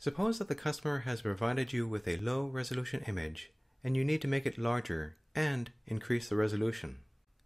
Suppose that the customer has provided you with a low resolution image and you need to make it larger and increase the resolution.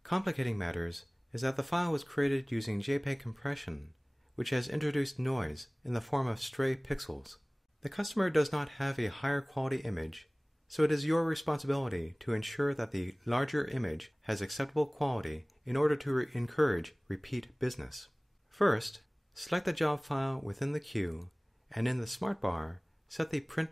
Complicating matters is that the file was created using JPEG compression, which has introduced noise in the form of stray pixels. The customer does not have a higher quality image, so it is your responsibility to ensure that the larger image has acceptable quality in order to re- encourage repeat business. First, select the job file within the queue and in the Smart Bar, set the print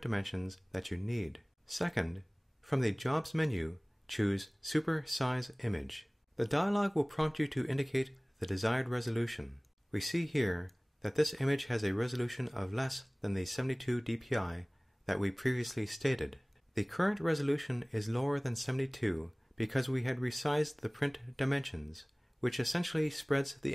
dimensions that you need. Second, from the Jobs menu, choose Super Size Image. The dialog will prompt you to indicate the desired resolution. We see here that this image has a resolution of less than the 72 dpi that we previously stated. The current resolution is lower than 72 because we had resized the print dimensions, which essentially spreads the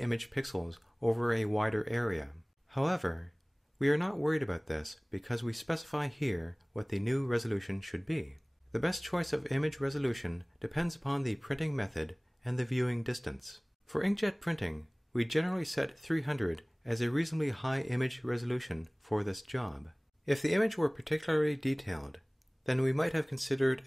image pixels over a wider area. However, we are not worried about this because we specify here what the new resolution should be. The best choice of image resolution depends upon the printing method and the viewing distance. For inkjet printing, we generally set 300 as a reasonably high image resolution for this job. If the image were particularly detailed, then we might have considered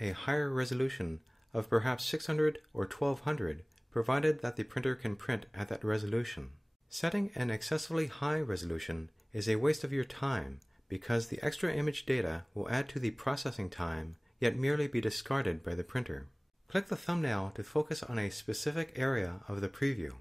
a higher resolution of perhaps 600 or 1200 provided that the printer can print at that resolution. Setting an excessively high resolution is a waste of your time because the extra image data will add to the processing time yet merely be discarded by the printer. Click the thumbnail to focus on a specific area of the preview.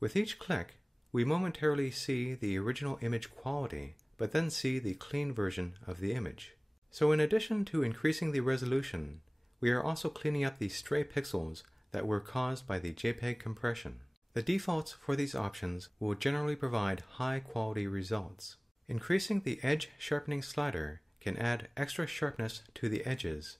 With each click, we momentarily see the original image quality, but then see the clean version of the image. So in addition to increasing the resolution, we are also cleaning up the stray pixels that were caused by the JPEG compression. The defaults for these options will generally provide high quality results. Increasing the edge sharpening slider can add extra sharpness to the edges,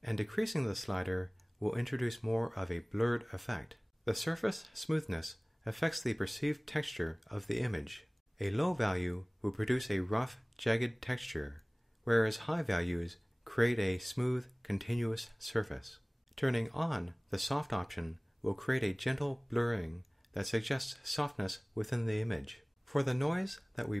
and decreasing the slider will introduce more of a blurred effect. The surface smoothness affects the perceived texture of the image. A low value will produce a rough, jagged texture, whereas high values create a smooth, continuous surface. Turning on the soft option will create a gentle blurring that suggests softness within the image. For the noise that we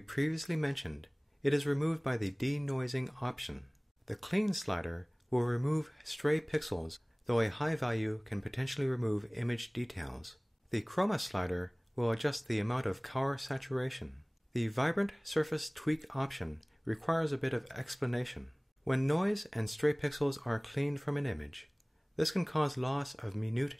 previously mentioned, it is removed by the denoising option. The clean slider will remove stray pixels, though a high value can potentially remove image details. The chroma slider will adjust the amount of color saturation. The vibrant surface tweak option requires a bit of explanation. When noise and stray pixels are cleaned from an image, this can cause loss of minute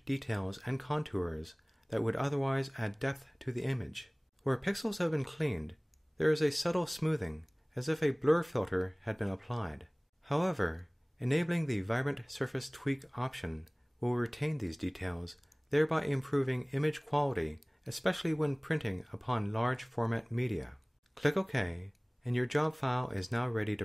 details and contours that would otherwise add depth to the image. Where pixels have been cleaned, there is a subtle smoothing, as if a blur filter had been applied. However, enabling the Vibrant Surface Tweak option will retain these details, thereby improving image quality, especially when printing upon large format media. Click OK, and your job file is now ready to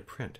print.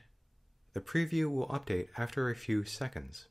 The preview will update after a few seconds.